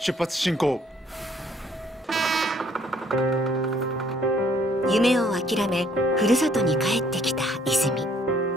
出発進行。夢を諦めふるさとに帰ってきた泉。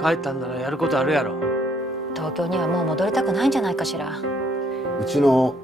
帰ったんならやることあるやろ。東京にはもう戻りたくないんじゃないかしら。うちの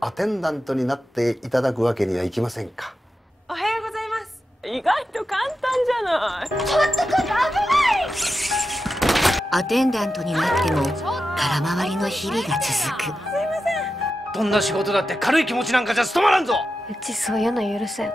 アテンダントになっていただくわけにはいきませんか。おはようございます。意外と簡単じゃない。ちょっと危ない！アテンダントになっても空回りの日々が続くどんな仕事だって軽い気持ちなんかじゃ務まらんぞ。うちそういうの許せん。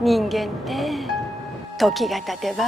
人間って時が経てば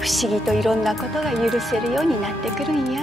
不思議といろんなことが許せるようになってくるんや。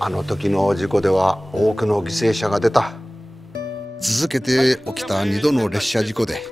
あの時の事故では多くの犠牲者が出た。続けて起きた2度の列車事故で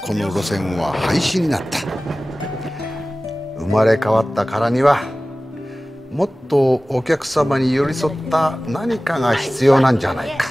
この路線は廃止になった。生まれ変わったからにはもっとお客様に寄り添った何かが必要なんじゃないか。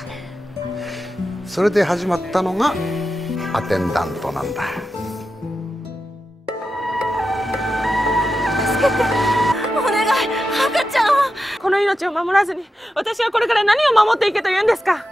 それで始まったのがアテンダントなんだ。お願い。赤ちゃんを。この命を守らずに私はこれから何を守っていけと言うんですか。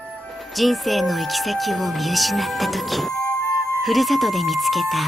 人生の行き先を見失った時ふるさとで見つけた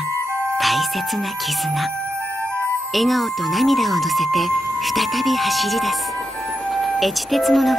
大切な絆笑顔と涙を乗せて再び走り出す。越鉄物語。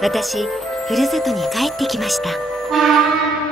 私ふるさとに帰ってきました。